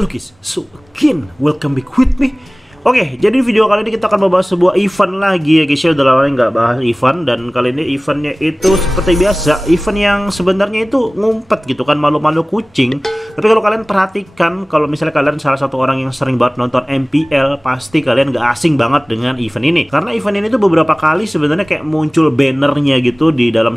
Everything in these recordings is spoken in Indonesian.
Halo guys, so again, welcome back with me Oke, jadi video kali ini kita akan membahas sebuah event lagi ya guys ya. Udah lama nggak bahas event dan kali ini eventnya itu seperti biasa Event yang sebenarnya itu ngumpet gitu kan, malu-malu kucing. Tapi kalau kalian perhatikan, kalau misalnya kalian salah satu orang yang sering banget nonton MPL Pasti kalian nggak asing banget dengan event ini. Karena event ini tuh beberapa kali sebenarnya kayak muncul bannernya gitu di dalam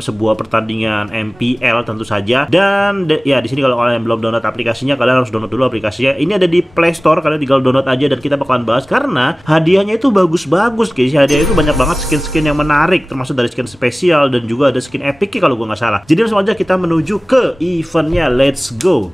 sebuah pertandingan MPL tentu saja. Dan ya di sini kalau kalian belum download aplikasinya, kalian harus download dulu aplikasinya. Ini ada di Play Store, kalian tinggal download aja dan kita bakalan bahas karena hadiahnya itu bagus-bagus guys. Hadiah itu banyak banget skin-skin yang menarik termasuk dari skin spesial dan juga ada skin epic kalau gue nggak salah. Jadi langsung aja kita menuju ke eventnya. Let's go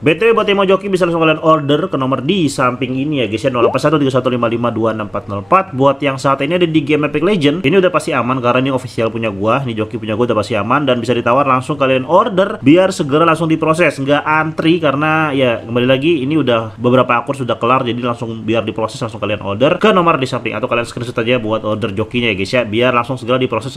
BTW buat yang mau joki bisa langsung kalian order ke nomor di samping ini ya guys ya. 0813155264 buat yang saat ini ada di game Epic Legend ini udah pasti aman karena ini official punya gua ini joki punya gua udah pasti aman dan bisa ditawar langsung kalian order biar segera langsung diproses nggak antri karena ya kembali lagi ini udah beberapa akun sudah kelar jadi langsung biar diproses langsung kalian order ke nomor di samping atau kalian screenshot aja buat order jokinya ya guys ya biar langsung segera diproses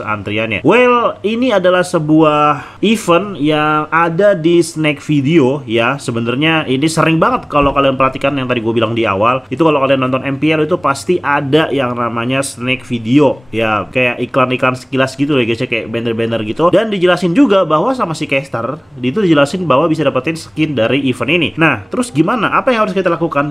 antriannya. Well ini adalah sebuah event yang ada di snack video ya sebenarnya ini sering banget kalau kalian perhatikan yang tadi gue bilang di awal itu kalau kalian nonton MPL itu pasti ada yang namanya snack video. Ya kayak iklan-iklan sekilas gitu ya guys ya kayak banner-banner gitu. Dan dijelasin juga bahwa sama si caster itu dijelasin bahwa bisa dapetin skin dari event ini. Nah terus gimana? Apa yang harus kita lakukan?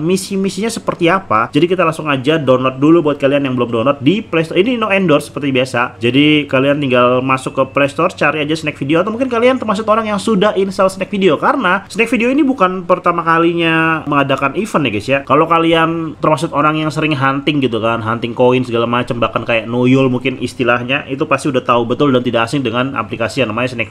Misi-misinya seperti apa? Jadi kita langsung aja download dulu buat kalian yang belum download di Playstore ini no endorse seperti biasa. Jadi kalian tinggal masuk ke Playstore cari aja snack video atau mungkin kalian termasuk orang yang sudah install snack video. Karena snack video ini bukan pertama kalinya mengadakan event ya guys ya. Kalau kalian termasuk orang yang sering hunting gitu kan, hunting koin segala macam bahkan kayak noyol mungkin istilahnya itu pasti udah tahu betul dan tidak asing dengan aplikasi yang namanya Snack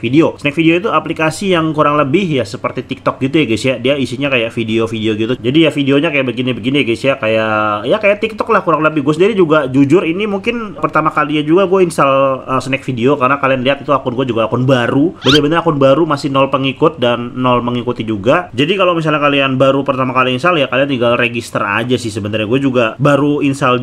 Video. Snack Video itu aplikasi yang kurang lebih ya seperti TikTok gitu ya guys ya. Dia isinya kayak video-video gitu. Jadi ya videonya kayak begini-begini ya guys ya, kayak ya kayak TikTok lah kurang lebih. Gue sendiri juga jujur ini mungkin pertama kalinya juga gue install uh, Snack Video karena kalian lihat itu akun gue juga akun baru. Bener-bener akun baru masih nol pengikut dan nol mengikuti juga. Jadi kalau misalnya kalian baru pertama kali install ya kalian tinggal register aja sih sebenarnya. Gue juga baru install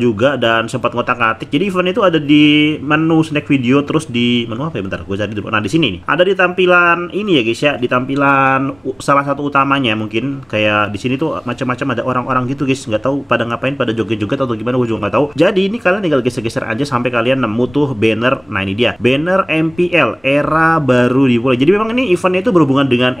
juga dan sempat ngotak-ngatik jadi event itu ada di menu snack video terus di menu apa ya? Bentar gue jadi nah di sini nih. Ada di tampilan ini ya guys ya. Di tampilan salah satu utamanya mungkin. Kayak di sini tuh macam-macam ada orang-orang gitu guys. Nggak tahu pada ngapain pada joget-joget atau gimana gue juga nggak tahu. Jadi ini kalian tinggal geser-geser aja sampai kalian nemu tuh banner. Nah ini dia. Banner MPL era baru dimulai. Jadi memang ini eventnya itu berhubungan dengan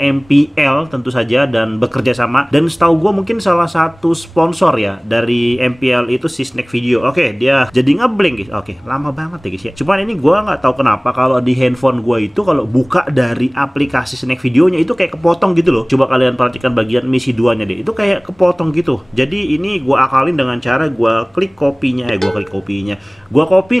MPL tentu saja dan bekerja sama. Dan setahu gue mungkin salah satu sponsor ya dari MPL itu si Snack Video. Oke dia jadi ngeblank guys. Oke lama banget ya guys ya. Cuman ini gue nggak tahu kenapa kalau di handphone gue itu kalau buka dari aplikasi Snack Videonya itu kayak kepotong gitu loh. Coba kalian perhatikan bagian misi 2 nya deh. Itu kayak kepotong gitu. Jadi ini gue akalin dengan cara gue klik kopinya. Eh gue klik kopinya. Gue copy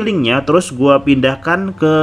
linknya terus gue pindahkan ke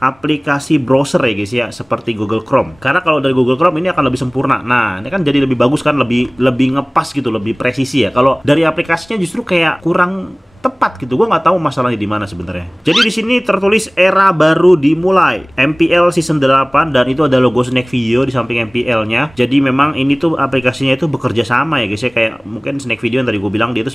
aplikasi browser ya guys ya seperti Google Chrome. Karena kalau dari Google Chrome ini akan lebih sempurna. Nah ini kan jadi lebih bagus kan lebih lebih ngepas gitu lebih presisi ya. Kalau dari aplikasinya justru kayak kurang tepat gitu. Gue nggak tahu masalahnya di mana sebenarnya. Jadi di sini tertulis era baru dimulai. MPL season 8 dan itu ada logo Snack Video di samping MPL-nya. Jadi memang ini tuh aplikasinya itu bekerja sama ya guys ya kayak mungkin Snack Video yang tadi gue bilang dia itu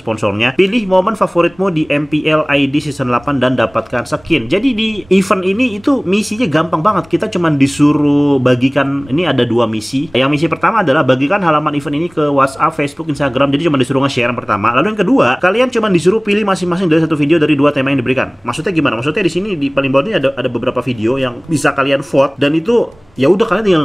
sponsornya. Pilih momen favoritmu di MPL ID season 8 dan dapatkan skin. Jadi di event ini itu misinya gampang banget. Kita cuma disuruh bagikan ini ada dua misi. Yang misi pertama adalah bagikan halaman event ini ke WhatsApp, Facebook, Instagram. Jadi cuma disuruh nge-share yang pertama. Lalu yang kedua, kalian cuma disuruh pilih masing masing-masing dari satu video dari dua tema yang diberikan. Maksudnya gimana? Maksudnya di sini di paling bawah ini ada ada beberapa video yang bisa kalian vote dan itu ya udah kalian tinggal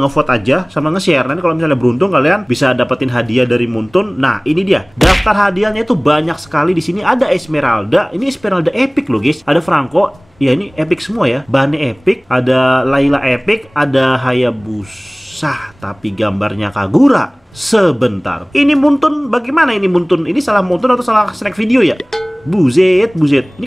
ngevote aja sama nge-share. Nanti kalau misalnya beruntung kalian bisa dapetin hadiah dari Muntun. Nah, ini dia. Daftar hadiahnya itu banyak sekali di sini. Ada Esmeralda. Ini Esmeralda epic loh, guys. Ada Franco. Ya ini epic semua ya. Bane epic, ada Laila epic, ada Hayabusa tapi gambarnya Kagura. Sebentar. Ini Muntun bagaimana ini Muntun? Ini salah Muntun atau salah snack video ya? Buzet, Buzet. Ini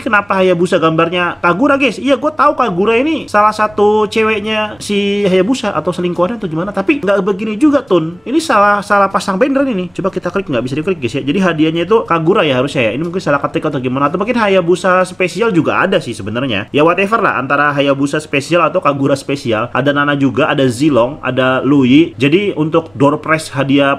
kenapa Hayabusa gambarnya Kagura, guys? Iya, gue tahu Kagura ini salah satu ceweknya si Hayabusa atau selingkuhannya atau gimana. Tapi nggak begini juga, Tun. Ini salah salah pasang banner ini. Coba kita klik, nggak bisa diklik, guys ya. Jadi hadiahnya itu Kagura ya harusnya ya. Ini mungkin salah ketik atau gimana. Atau mungkin Hayabusa spesial juga ada sih sebenarnya. Ya whatever lah, antara Hayabusa spesial atau Kagura spesial. Ada Nana juga, ada Zilong, ada Lui. Jadi untuk door prize hadiah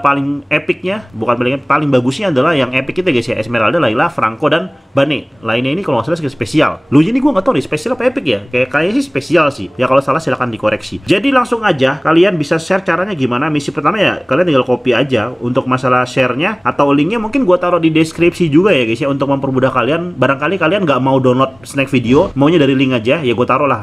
paling epicnya, bukan paling paling bagusnya adalah yang epic itu guys ya. Esmeralda, Laila, Franco dan dan Bane. Lainnya ini kalau nggak salah spesial. Lu ini gue nggak tahu nih spesial apa epic ya. Kayak kayaknya sih spesial sih. Ya kalau salah silahkan dikoreksi. Jadi langsung aja kalian bisa share caranya gimana. Misi pertama ya kalian tinggal copy aja. Untuk masalah share-nya atau linknya mungkin gue taruh di deskripsi juga ya guys ya untuk mempermudah kalian. Barangkali kalian nggak mau download snack video, maunya dari link aja ya gue taruh lah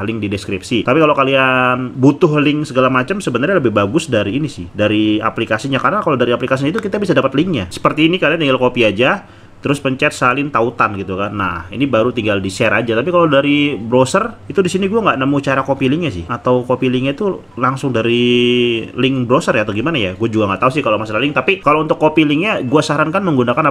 link di deskripsi. Tapi kalau kalian butuh link segala macam sebenarnya lebih bagus dari ini sih dari aplikasinya karena kalau dari aplikasinya itu kita bisa dapat linknya. Seperti ini kalian tinggal copy aja terus pencet salin tautan gitu kan. Nah, ini baru tinggal di share aja. Tapi kalau dari browser itu di sini gue nggak nemu cara copy linknya sih. Atau copy linknya itu langsung dari link browser ya atau gimana ya? Gue juga nggak tahu sih kalau masalah link. Tapi kalau untuk copy linknya, gue sarankan menggunakan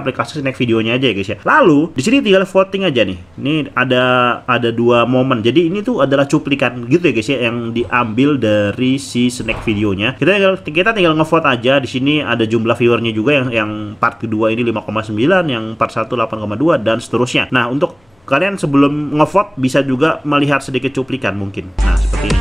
aplikasi snack videonya aja ya guys ya. Lalu di sini tinggal voting aja nih. Ini ada ada dua momen. Jadi ini tuh adalah cuplikan gitu ya guys ya yang diambil dari si snack videonya. Kita tinggal kita tinggal ngevote aja. Di sini ada jumlah viewernya juga yang yang part kedua ini 5,9 yang 8,2 dan seterusnya. Nah, untuk kalian sebelum ngevote bisa juga melihat sedikit cuplikan mungkin. Nah, seperti ini.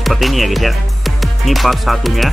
Seperti ini ya guys ya. Ini part satunya.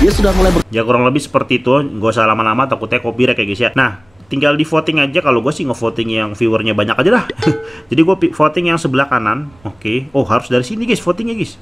Dia sudah mulai ber Ya kurang lebih seperti itu. Gak usah lama-lama takutnya copyright ya guys ya. Nah, tinggal di voting aja kalau gue sih ngevoting yang viewernya banyak aja lah jadi gue voting yang sebelah kanan oke okay. oh harus dari sini guys votingnya guys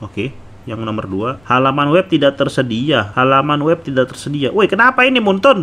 oke okay. yang nomor dua halaman web tidak tersedia halaman web tidak tersedia woi kenapa ini Muntun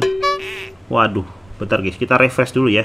Waduh, bentar guys, kita refresh dulu ya.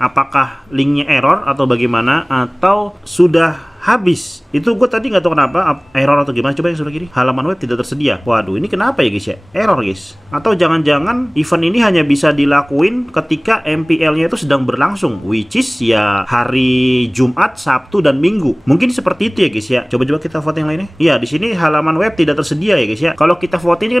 Apakah linknya error atau bagaimana atau sudah habis. Itu gue tadi nggak tahu kenapa error atau gimana. Coba yang sebelah kiri. Halaman web tidak tersedia. Waduh, ini kenapa ya guys ya? Error guys. Atau jangan-jangan event ini hanya bisa dilakuin ketika MPL-nya itu sedang berlangsung, which is ya hari Jumat, Sabtu dan Minggu. Mungkin seperti itu ya guys ya. Coba-coba kita vote yang lainnya. Iya, di sini halaman web tidak tersedia ya guys ya. Kalau kita vote ini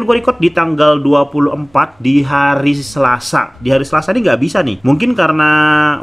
kan gue record di tanggal 24 di hari Selasa. Di hari Selasa ini nggak bisa nih. Mungkin karena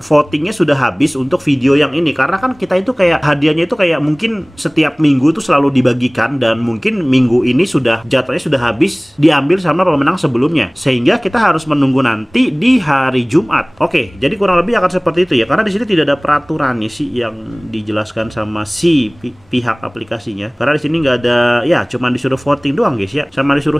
votingnya sudah habis untuk video yang ini. Karena kan kita itu kayak hadiahnya itu kayak mungkin setiap minggu itu selalu dibagikan dan mungkin minggu ini sudah jatuhnya sudah habis diambil sama pemenang sebelumnya sehingga kita harus menunggu nanti di hari Jumat. Oke, jadi kurang lebih akan seperti itu ya karena di sini tidak ada peraturan nih sih yang dijelaskan sama si pi pihak aplikasinya. Karena di sini nggak ada ya cuman disuruh voting doang guys ya sama disuruh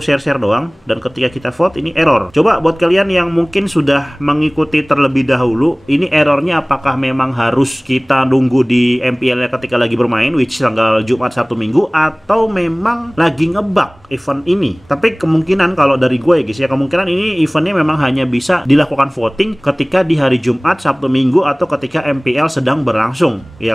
share-share doang dan ketika kita vote ini error. Coba buat kalian yang mungkin sudah mengikuti terlebih dahulu ini errornya apakah memang harus kita nunggu di MPL-nya ketika lagi bermain which tanggal Jumat Sabtu Minggu atau memang lagi ngebug event ini. Tapi kemungkinan kalau dari gue ya guys ya kemungkinan ini eventnya memang hanya bisa dilakukan voting ketika di hari Jumat Sabtu Minggu atau ketika MPL sedang berlangsung. Ya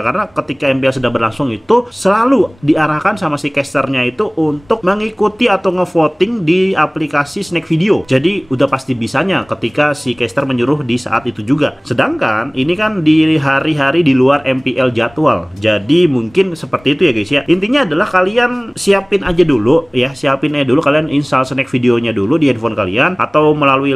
karena ketika MPL sedang berlangsung itu selalu diarahkan sama si casternya itu untuk mengikuti atau ngevoting di aplikasi Snack Video. Jadi udah pasti bisanya ketika si caster menyuruh di saat itu juga. Sedangkan ini kan di hari-hari di luar MPL jadwal. Jadi mungkin seperti itu ya guys ya. Intinya adalah kalian siapin aja dulu ya, siapin aja dulu kalian install snack videonya dulu di handphone kalian atau melalui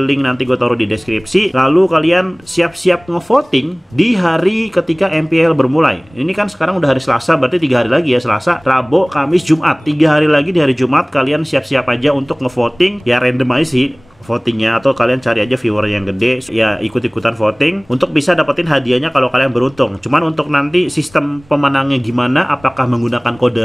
link nanti gue taruh di deskripsi. Lalu kalian siap-siap ngevoting di hari ketika MPL bermulai. Ini kan sekarang udah hari Selasa, berarti tiga hari lagi ya Selasa, Rabu, Kamis, Jumat. Tiga hari lagi di hari Jumat kalian siap-siap aja untuk ngevoting. Ya random aja sih votingnya atau kalian cari aja viewer yang gede ya ikut-ikutan voting untuk bisa dapetin hadiahnya kalau kalian beruntung. Cuman untuk nanti sistem pemenangnya gimana apakah menggunakan kode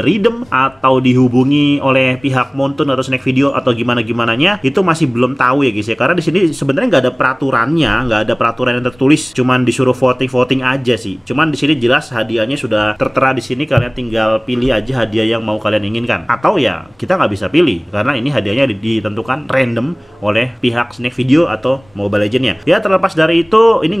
redeem atau dihubungi oleh pihak Montun atau Snack Video atau gimana gimananya itu masih belum tahu ya guys ya. Karena di sini sebenarnya nggak ada peraturannya nggak ada peraturan yang tertulis cuman disuruh voting voting aja sih. Cuman di sini jelas hadiahnya sudah tertera di sini kalian tinggal pilih aja hadiah yang mau kalian inginkan. Atau ya kita nggak bisa pilih karena ini hadiahnya ditentukan random oleh pihak Snack Video atau Mobile Legends ya. Ya terlepas dari itu, ini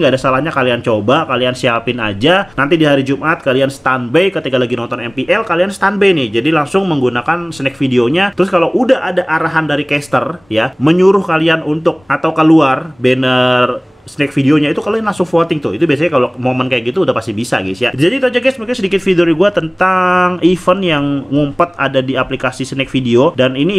nggak ada salahnya kalian coba, kalian siapin aja. Nanti di hari Jumat kalian standby ketika lagi nonton MPL, kalian standby nih. Jadi langsung menggunakan Snack Videonya. Terus kalau udah ada arahan dari caster ya, menyuruh kalian untuk atau keluar banner snack videonya itu kalian langsung voting tuh. Itu biasanya kalau momen kayak gitu udah pasti bisa guys ya. Jadi itu aja guys. Mungkin sedikit video dari gue tentang event yang ngumpet ada di aplikasi snack video. Dan ini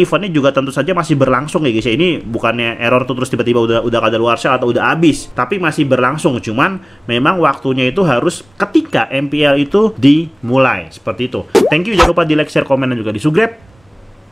eventnya juga tentu saja masih berlangsung ya guys ya. Ini bukannya error tuh terus tiba-tiba udah udah kada luar atau udah habis. Tapi masih berlangsung. Cuman memang waktunya itu harus ketika MPL itu dimulai. Seperti itu. Thank you. Jangan lupa di like share komen dan juga di subscribe.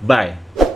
Bye